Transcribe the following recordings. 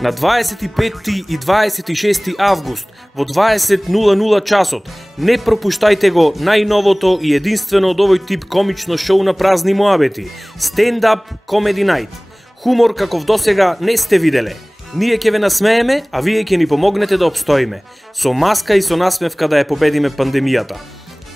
На 25 и 26 август во 20.00 часот не пропуштајте го најновото и единствено од овој тип комично шоу на празни моабети Stand Up Comedy Night. Хумор каков досега не сте виделе. Ние ќе ве насмееме, а вие ќе ни помогнете да обстоиме. Со маска и со насмевка да ја победиме пандемијата.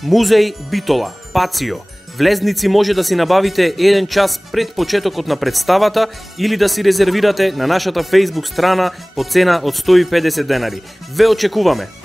Музеј Битола, Пацио, Влезници може да си набавите еден час пред почетокот на представата или да си резервирате на нашата Facebook страна по цена од 150 денари. Ве очекуваме!